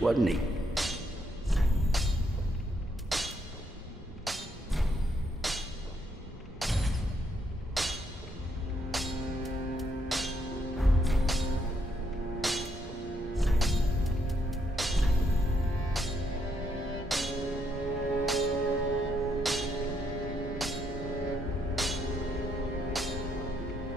wasn't he?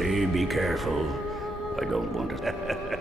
Pretty be careful. I don't want it.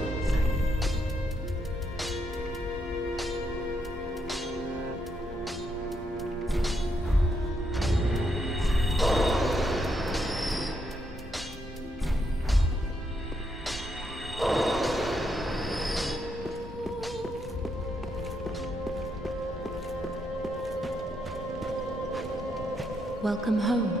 Welcome home.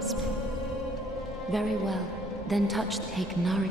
Very well. Then touch take Nari.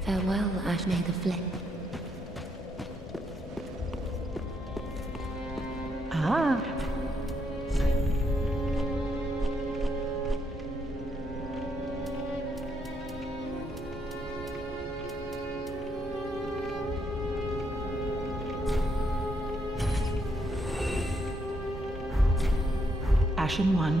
Ashen one,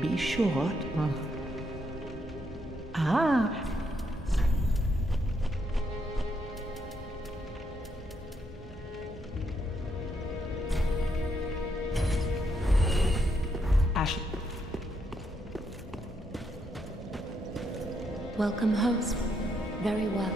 be short.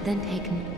Then taken.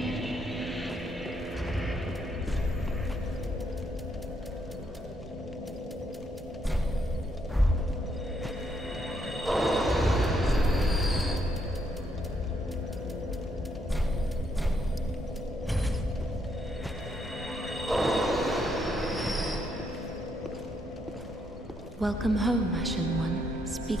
Welcome home, Ashen One. Speak.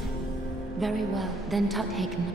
Very well. Then touch Hagen.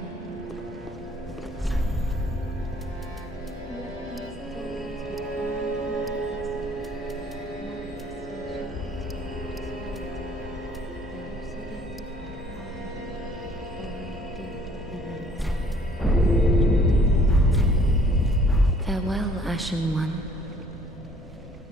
Farewell, Ashen One.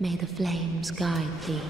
May the flames guide thee.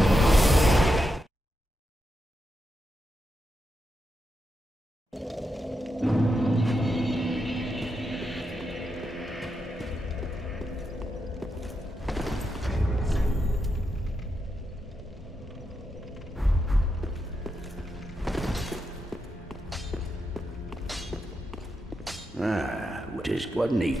Ah, just wasn't he?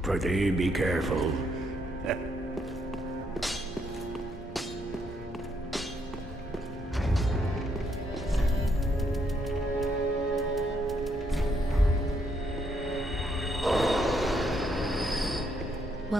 Pretty be careful.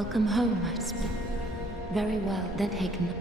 Welcome home, I speak. Very well, then Hagen.